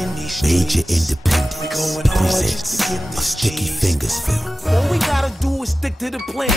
Major Independence presents a Sticky Fingaz film. All we gotta do is stick to the plan.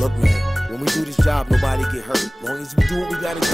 Look, man, when we do this job, nobody get hurt. As long as we do what we gotta do,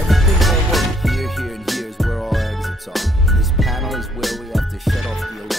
everything's gonna work. Here, here, and here is where all exits are. This panel is where we have to shut off the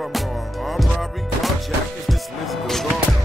I'm wrong. Armed robbery, carjacking, this list goes on.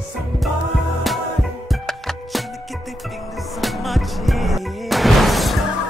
Somebody trying to get their fingers on my chin.